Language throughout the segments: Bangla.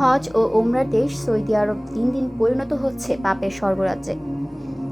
হজ ও ওমরার দেশ সৌদি আরব দিন দিন পরিণত হচ্ছে পাপের স্বর্গরাজ্যে।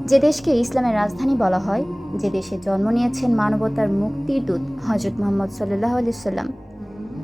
যে দেশকে ইসলামের রাজধানী বলা হয়, যে দেশে জন্ম নিয়েছেন মানবতার মুক্তির দূত হজরত মোহাম্মদ সাল্লাহ আলিয়াল্লাম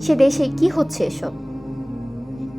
সে দেশে কি হচ্ছে এসব?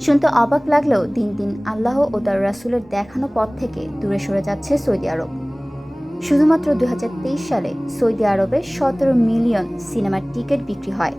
শুনতে অবাক লাগলেও দিন দিন আল্লাহ ও তার রাসুলের দেখানো পথ থেকে দূরে সরে যাচ্ছে সৌদি আরব। শুধুমাত্র দু হাজার তেইশ সালে সৌদি আরবে সতেরো মিলিয়ন সিনেমার টিকিট বিক্রি হয়।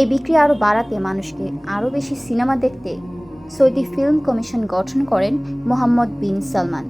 এই বিক্রি আরও বাড়াতে মানুষকে আরও বেশি সিনেমা দেখতে সৌদি ফিল্ম কমিশন গঠন করেন মোহাম্মদ বিন সালমান।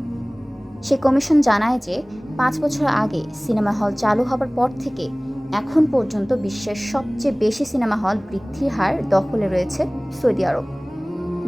সে কমিশন জানায় যে, পাঁচ বছর আগে সিনেমা হল চালু হবার পর থেকে এখন পর্যন্ত বিশ্বের সবচেয়ে বেশি সিনেমা হল বৃদ্ধির হার দখলে রয়েছে সৌদি আরব।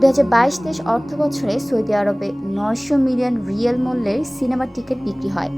দু হাজার বাইশ তেইশ অর্থ বছরে সৌদি আরবে নয়শো মিলিয়ন রিয়েল মূল্যের সিনেমার টিকিট বিক্রি হয়।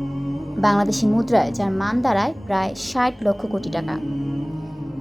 বাংলাদেশি মুদ্রায় যার মান দাঁড়ায় প্রায় ষাট লক্ষ কোটি টাকা।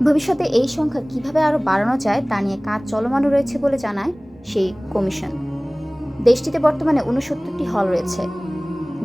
ভবিষ্যতে এই সংখ্যা কীভাবে আরও বাড়ানো যায় তা নিয়ে কাজ চলমানও রয়েছে বলে জানায় সেই কমিশন। দেশটিতে বর্তমানে উনসত্তরটি হল রয়েছে,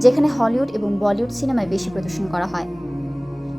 যেখানে হলিউড এবং বলিউড সিনেমায় বেশি প্রদর্শন করা হয়।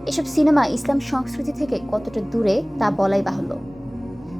এসব সিনেমা ইসলাম সংস্কৃতি থেকে কতটা দূরে তা বলাই বাহুল্য।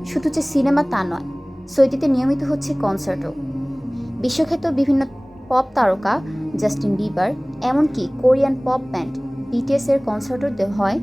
শুধু যে সিনেমা তা নয় সৌদিতে নিয়মিত হচ্ছে কনসার্টও। বিশ্বখ্যাত বিভিন্ন পপ তারকা জাস্টিন বিবার, এমনকি কোরিয়ান পপ ব্যান্ড বিটিএস এর কনসার্টও হয়।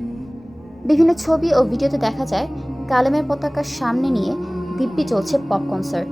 বিভিন্ন ছবি ও ভিডিওতে দেখা যায়, কালেমের পতাকার সামনে নিয়ে দিব্যি চলছে পপ কনসার্ট।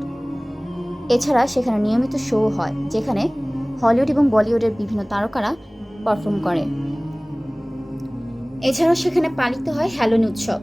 এছাড়া সেখানে নিয়মিত শো হয়, যেখানে হলিউড এবং বলিউডের বিভিন্ন তারকারা পারফর্ম করে। এছাড়াও সেখানে পালিত হয় হ্যালোন উৎসব।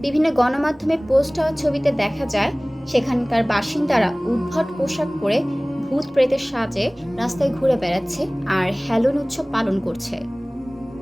বিভিন্ন গণমাধ্যমে পোস্ট হওয়া ছবিতে দেখা যায়, সেখানকার বাসিন্দারা উদ্ভট পোশাক পরে ভূত প্রেতের সাজে রাস্তায় ঘুরে বেড়াচ্ছে আর হ্যালোন উৎসব পালন করছে।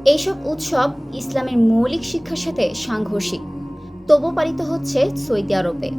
এইসব উৎসব ইসলামের মৌলিক শিক্ষার সাথে সাংঘর্ষিক তবু পালিত হচ্ছে সৌদি আরবে।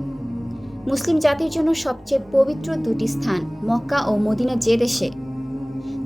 মুসলিম জাতির জন্য সবচেয়ে পবিত্র দুটি স্থান, মক্কা ও মদিনা যে দেশে।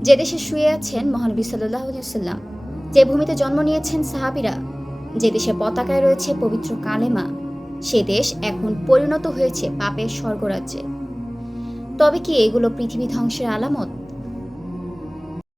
যে দেশে শুয়ে আছেন মহানবী সাল্লাহ সাল্লাম যে ভূমিতে জন্ম নিয়েছেন সাহাবিরা। যে দেশে পতাকায় রয়েছে পবিত্র কালেমা। সে দেশ এখন পরিণত হয়েছে পাপের স্বর্গরাজ্যে। তবে কি এগুলো পৃথিবী ধ্বংসের আলামত?